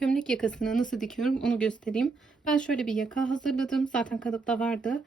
Gömlek yakasını nasıl dikiyorum onu göstereyim. Ben şöyle bir yaka hazırladım. Zaten kalıpta vardı.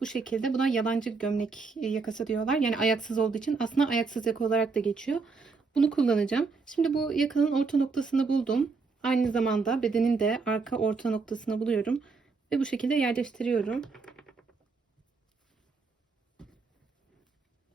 Bu şekilde buna yalancı gömlek e, yakası diyorlar. Yani ayaksız olduğu için aslında ayaksız yaka olarak da geçiyor. Bunu kullanacağım. Şimdi bu yakanın orta noktasını buldum. Aynı zamanda bedenin de arka orta noktasını buluyorum. Ve bu şekilde yerleştiriyorum.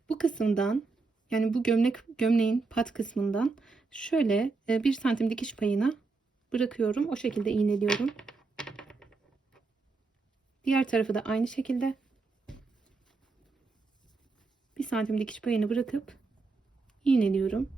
Bu kısımdan yani bu gömlek gömleğin pat kısmından şöyle e, bir santim dikiş payına bırakıyorum. O şekilde iğneliyorum. Diğer tarafı da aynı şekilde bir santim dikiş payını bırakıp iğneliyorum.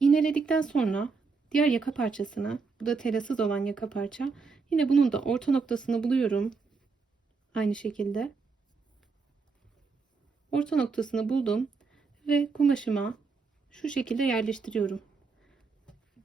İğneledikten sonra diğer yaka parçasını, bu da telasız olan yaka parça. Yine bunun da orta noktasını buluyorum. Aynı şekilde. Orta noktasını buldum ve kumaşıma şu şekilde yerleştiriyorum.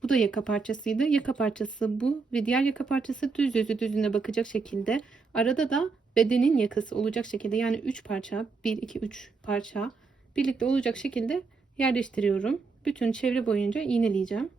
Bu da yaka parçasıydı. Yaka parçası bu ve diğer yaka parçası düz yüzü düzüne bakacak şekilde. Arada da bedenin yakası olacak şekilde yani 3 parça 1 2 3 parça birlikte olacak şekilde yerleştiriyorum. Bütün çevre boyunca iğneleyeceğim.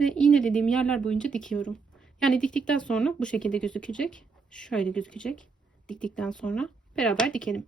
Ve iğnelediğim yerler boyunca dikiyorum. Yani diktikten sonra bu şekilde gözükecek. Şöyle gözükecek. Diktikten sonra beraber dikelim.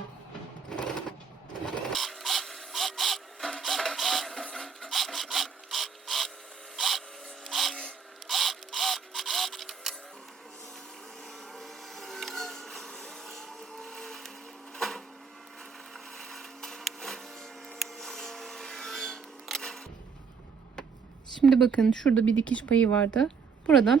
Şimdi bakın şurada bir dikiş payı vardı. Buradan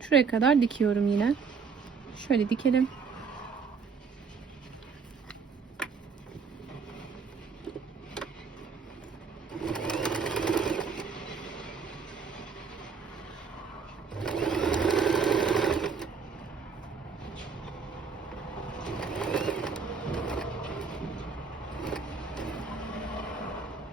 şuraya kadar dikiyorum yine. Şöyle dikelim.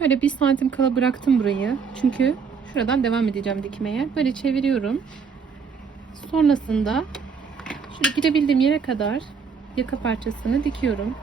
Şöyle bir santim kala bıraktım burayı. Çünkü şuradan devam edeceğim dikmeye. Böyle çeviriyorum. Sonrasında şöyle girebildiğim yere kadar yaka parçasını dikiyorum.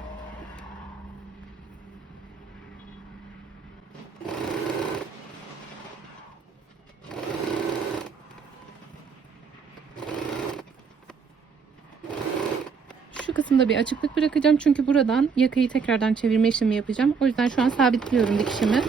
Kısımda bir açıklık bırakacağım. Çünkü buradan yakayı tekrardan çevirme işlemi yapacağım. O yüzden şu an sabitliyorum dikişimi.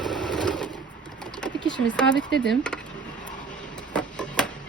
Dikişimi sabitledim.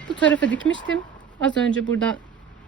Bu tarafa dikmiştim. Az önce burada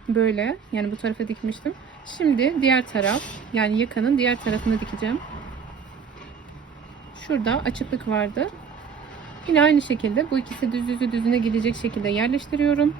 böyle yani bu tarafa dikmiştim. Şimdi diğer taraf yani yakanın diğer tarafını dikeceğim. Şurada açıklık vardı. Yine aynı şekilde bu ikisi düz yüzü düzüne gelecek şekilde yerleştiriyorum.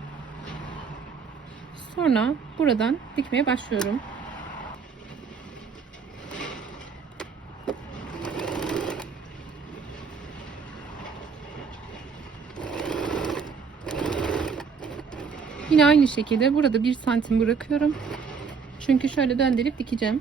Sonra buradan dikmeye başlıyorum. Yine aynı şekilde burada bir santim bırakıyorum. Çünkü şöyle döndürüp dikeceğim.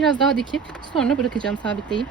Biraz daha dikip sonra bırakacağım sabitleyip.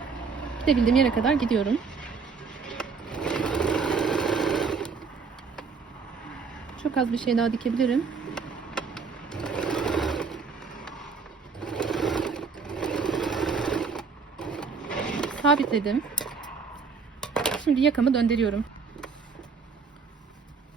Gidebildiğim yere kadar gidiyorum. Çok az bir şey daha dikebilirim. Sabitledim. Şimdi yakamı döndürüyorum.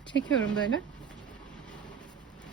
Çekiyorum böyle.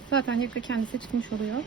Zaten yaka kendisi çıkmış oluyor.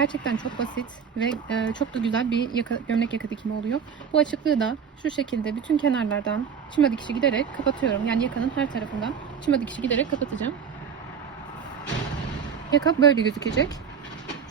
Gerçekten çok basit ve e, çok da güzel bir yaka, gömlek yaka dikimi oluyor. Bu açıklığı da şu şekilde bütün kenarlardan çima dikişi giderek kapatıyorum. Yani yakanın her tarafından çima dikişi giderek kapatacağım. Yaka böyle gözükecek.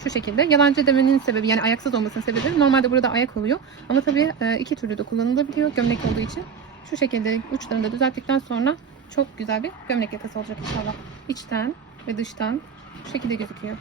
Şu şekilde. Yalancı demenin sebebi yani ayaksız olmasının sebebi normalde burada ayak oluyor. Ama tabii e, iki türlü de kullanılabiliyor gömlek olduğu için. Şu şekilde uçlarını da düzelttikten sonra çok güzel bir gömlek yakası olacak inşallah. İçten ve dıştan bu şekilde gözüküyor.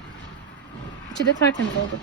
İçi de tertemiz oldu.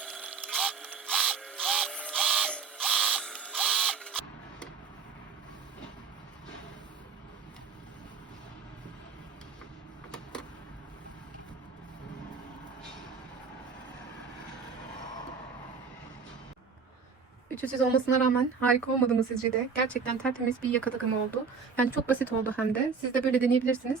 Ütüsüz olmasına rağmen harika olmadı mı sizce de? Gerçekten tertemiz bir yaka takımı oldu. Yani çok basit oldu hem de. Siz de böyle deneyebilirsiniz.